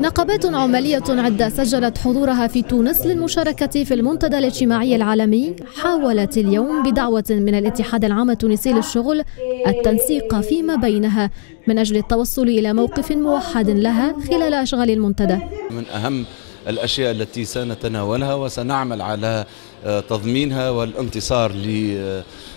نقابات عمالية عدة سجلت حضورها في تونس للمشاركة في المنتدى الاجتماعي العالمي. حاولت اليوم بدعوة من الاتحاد العام التونسي للشغل التنسيق فيما بينها من أجل التوصل إلى موقف موحد لها خلال أشغال المنتدى. من أهم الأشياء التي سنتناولها وسنعمل على آه، تضمينها والانتصار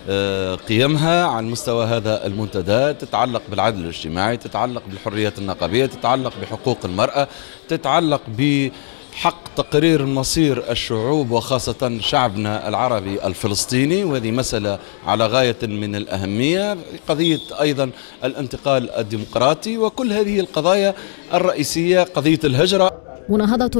لقيمها على مستوى هذا المنتدى. تتعلق بالعدل الاجتماعي تتعلق بالحريات النقابية تتعلق بحقوق المرأة تتعلق ب حق تقرير المصير الشعوب وخاصة شعبنا العربي الفلسطيني. وهذه مسألة على غاية من الأهمية. قضية أيضا الانتقال الديمقراطي وكل هذه القضايا الرئيسية قضية الهجرة مناهضة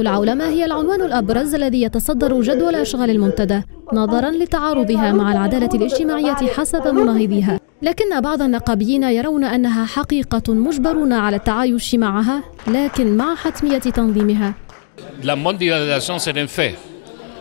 العولمة هي العنوان الأبرز الذي يتصدر جدول أشغال المنتدى نظرا لتعارضها مع العدالة الاجتماعية حسب مناهضيها. لكن بعض النقابيين يرون أنها حقيقة مجبرون على التعايش معها لكن مع حتمية تنظيمها.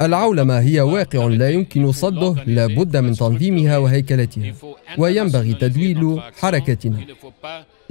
العولمة هي واقع لا يمكن صده لابد من تنظيمها وهيكلتها وينبغي تدويل حركتنا.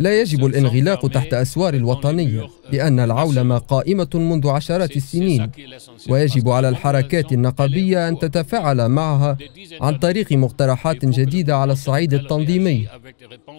لا يجب الانغلاق تحت أسوار الوطنية لأن العولمة قائمة منذ عشرات السنين ويجب على الحركات النقابية أن تتفاعل معها عن طريق مقترحات جديدة على الصعيد التنظيمي.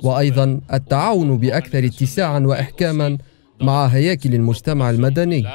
وأيضا التعاون بأكثر اتساعا وإحكاما مع هياكل المجتمع المدني.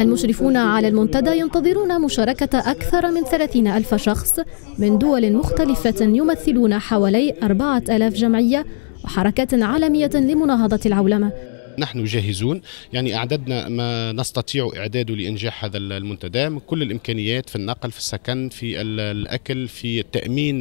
المشرفون على المنتدى ينتظرون مشاركة أكثر من 30 ألف شخص من دول مختلفة يمثلون حوالي 4000 جمعية وحركات عالمية لمناهضة العولمة. نحن جاهزون. يعني أعددنا ما نستطيع إعداده لإنجاح هذا المنتدى. من كل الإمكانيات في النقل في السكن في الأكل في تأمين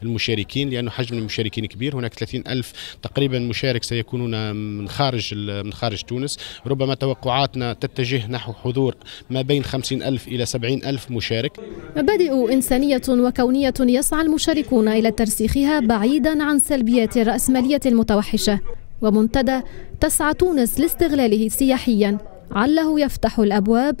المشاركين لأنه حجم المشاركين كبير. هناك 30 ألف تقريبا مشارك سيكونون من خارج من خارج تونس. ربما توقعاتنا تتجه نحو حضور ما بين 50 ألف إلى 70 ألف مشارك. مبادئ إنسانية وكونية يسعى المشاركون إلى ترسيخها بعيدا عن سلبيات الرأسمالية المتوحشة. ومنتدى تسعى تونس لاستغلاله سياحيا عله يفتح الأبواب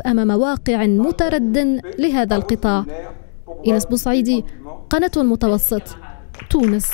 أمام واقع مترد لهذا القطاع. إنس بوصعيدي قناة المتوسط تونس.